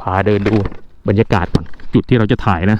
พาเดินดูบรรยากาศก่อนจุดที่เราจะถ่ายนะ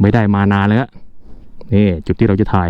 ไม่ได้มานานแล้วนี่ จุดที่เราจะถ่าย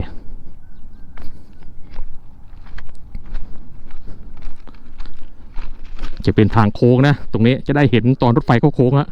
จะเป็นทางโค้งนะ ตรงนี้จะได้เห็นตอนรถไฟเข้าโค้งอะ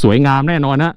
สวยงามแน่นอนนะ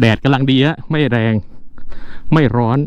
แดดกำลังดีอะไม่แรง ไม่ร้อน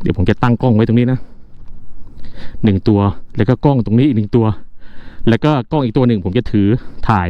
เดี๋ยวผมจะตั้งกล้องไว้ตรงนี้นะ หนึ่งตัว แล้วก็กล้องตรงนี้อีกหนึ่งตัว แล้วก็กล้องอีกตัวหนึ่งผมจะถือถ่าย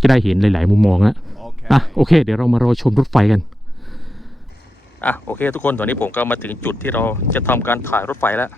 จะได้เห็นหลาย ๆ มุมมองอะอะโอเค เดี๋ยวเรามารอชมรถไฟกันอะโอเค ทุกคนตอนนี้ผมก็มาถึงจุดที่เราจะทำการถ่ายรถไฟแล้ว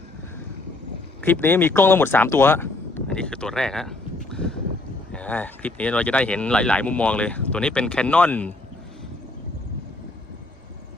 คลิปนี้มีกล้องทั้งหมด 3 ตัว อันนี้คือตัวแรกฮะอ่าคลิปนี้เราจะได้เห็นหลาย ๆ มุมมองเลย ตัวนี้เป็น Canon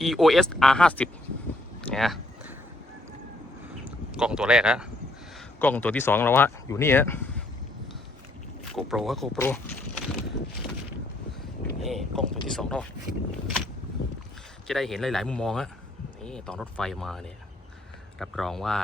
EOS R50 เนี่ย กล้องตัวแรกฮะกล้องตัวที่สองเราฮะอยู่นี่ฮะ GoPro ฮะ GoPro นี่กล้องตัวที่สองเราจะได้เห็นหลาย ๆ มุมมองฮะนี่ตอนรถไฟมาเนี่ยรับรองว่า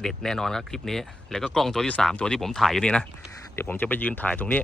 เด็ดแน่นอนครับคลิปนี้ แล้วก็กล้องตัวที่สามตัวที่ผมถ่ายอยู่นี่นะเดี๋ยวผมจะไปยืนถ่ายตรงนี้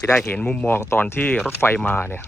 จะได้เห็นมุมมองตอนที่รถไฟมาเนี่ย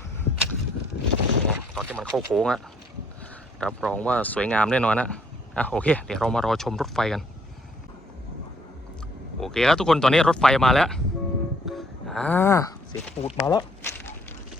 ตอนที่มันเข้าโค้งอะ รับรองว่าสวยงามแน่นอนนะอะโอเค เดี๋ยวเรามารอชมรถไฟกัน โอเคครับทุกคนตอนนี้รถไฟมาแล้วอ่าเสียงปูดมาแล้ว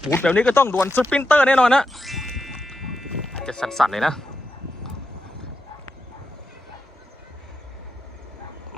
ปูดแบบนี้ก็ต้องดวนสปรินเตอร์แน่นอนนะจะสั่นๆเลยนะ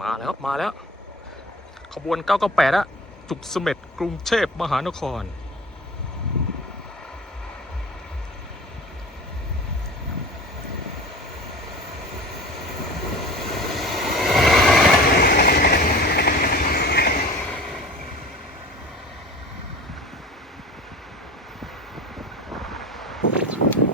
มาแล้วมาแล้ว ขบวน 998อะจุกเสม็ดกรุงเทพมหานคร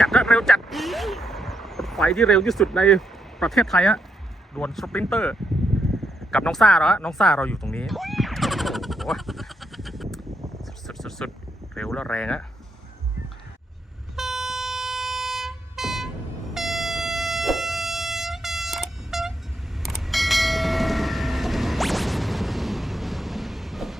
จัดนะเร็วจัดไฟที่เร็วที่สุดในประเทศไทยฮะดวลสปรินเตอร์ กับน้องซ่าเราฮะน้องซ่าเราอยู่ตรงนี้ โอ้โห สุดๆเร็วและแรงฮะ